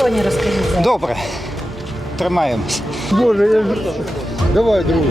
Херсоні розкажіть. Добре. Тримаємось. Боже, я... давай, друг.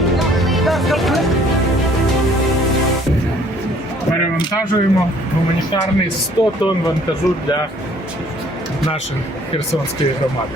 перевантажуємо гуманітарний 100 тонн вантажу для нашої херсонської громади.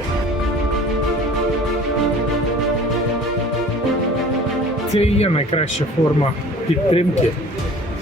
Це і є найкраща форма підтримки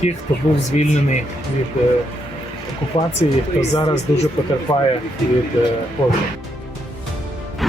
тих, хто був звільнений від е, окупації, хто зараз дуже потерпає від е.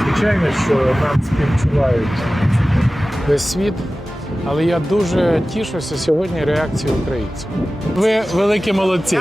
Звичайно, що нам співчувають весь світ. Але я дуже тішуся сьогодні реакцією українців. Ви великі молодці,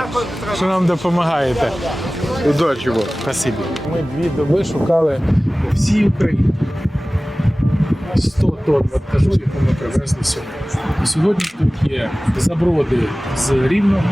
що нам допомагаєте. Удачі вам. Спасибі. Ми дві доби шукали по всій Україні 100 тонн вантажу, яку ми привезли сьогодні. І Сьогодні тут є заброди з Рівного,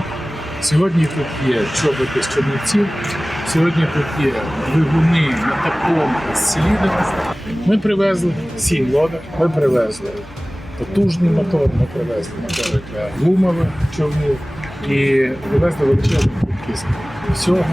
сьогодні тут є чоботи з Чернівців, сьогодні тут є двигуни на такому з. Ми привезли сім лодок, ми привезли потужний мотор, ми привезли мотори для гумових човнів і привезли величезну кількість всього.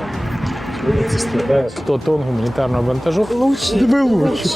Це складає 100 тонн гуманітарного вантажу. Лучший, Тебе лучше.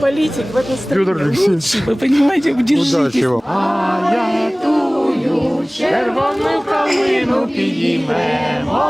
Политик в этой стране. Федор Алексеевич, Вы понимаете, удачі вам. Червону калину підіймемо,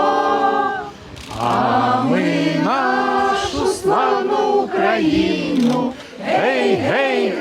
а ми нашу славну Україну, гей, гей.